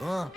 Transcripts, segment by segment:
Ja.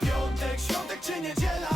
Piątek, świątek czy niedziela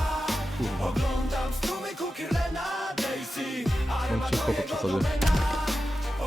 Oglądam strumyku Kirlena Daisy Mam ciężko po przesadzie.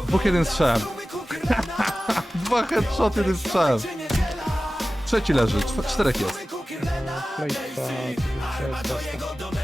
Dwóch jeden strzałem. Dwa headshoty tym strzałem. Trzeci leży, czterech jest. No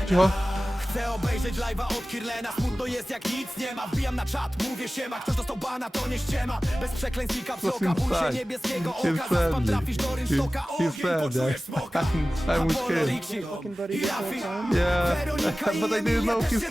Cicho. Chcę obejrzeć live'a od Kirlena. Smutno jest jak nic nie ma. Wbijam na czat, mówię siema. Ktoś dostał bana, to nie ściema. Bez przekleństw i kapsoka Bój się niebieskiego oka. Zaspam trafisz do rynsztoka Ogień, poczujesz smoka. I'm with Apollo. Lixi i Rafi Yeah. Weronika i But I Emil didn't know też się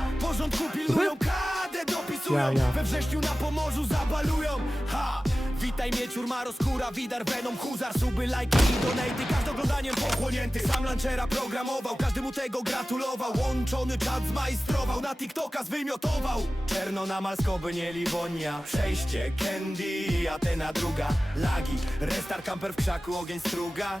W porządku pilnują, kadę dopisują. We wrześniu na Pomorzu zabalują. Ha! Witaj mieciur, Maro, skóra, widar, venom, huzar, suby, lajki i donaty. Każdy oglądaniem pochłonięty. Sam launchera programował, każdy mu tego gratulował. Łączony czat zmajstrował, na TikToka zwymiotował. Czerno na Malskoby, nie Liwonia Przejście, Candy, Atena druga. Lagi, restart, kamper w krzaku, ogień struga.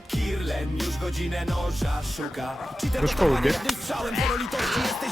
Kirlen, już godzinę noża szuka. Cheater Do szkoły, dotowany nie? jednym strzałem Zero litości, jesteś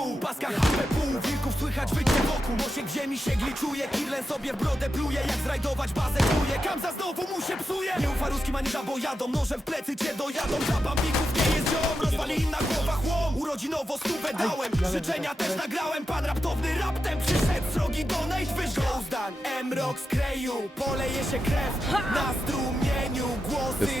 paska HP pół Wilków słychać wycie wokół. Mosiek ziemi się gliczuje Kirlen sobie w brodę pluje. Jak zrajdować bazę czuje. Kamza znowu mu się psuje. Nie ufa ruskim ani żabą jadą Nożem w plecy cię dojadą. Za bambików nie jest ziom Rozwali na głowach łom. Urodzinowo stówę dałem Życzenia też nagrałem. Pan raptowny raptem Przyszedł srogi donate Wyżgą zdań M-Rock z kreju Poleje się krew. Na strumieniu Głosy Jest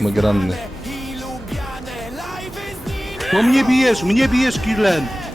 megranny. znane I lubiane. Live'y z nimi No mnie bijesz, mnie bijesz, Kirlen!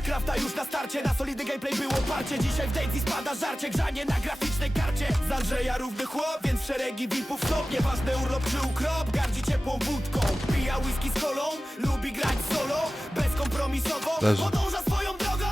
StarCrafta już na starcie Na solidny gameplay było parcie. Dzisiaj w Daisy spada żarcie Grzanie na graficznej karcie. Z Andrzeja równy chłop Więc szeregi VIP-ów stop Nieważne urlop czy ukrop Gardzi ciepłą wódką. Pija whisky z kolą Lubi grać solo Bezkompromisowo. Leży. Podąża swoją drogą!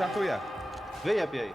Ratuję. Wyjeb jej.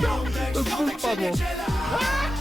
Piątek, świątek czy niedziela. Oglądam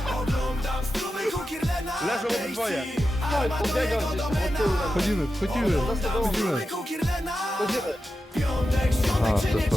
Leżą obydwoje. Armatuje go domena Wchodzimy, wchodzimy, wchodzimy. Strumyku Kirlena Chodzimy. Piątek, A, to czy jest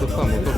To samo, to...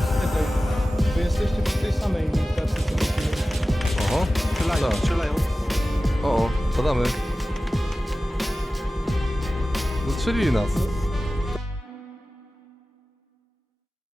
Wy jesteście przy tej samej imitacji, co mówiłem. Oho. Strzelają, Tak. strzelają. O, o, padamy. Zastrzelili nas.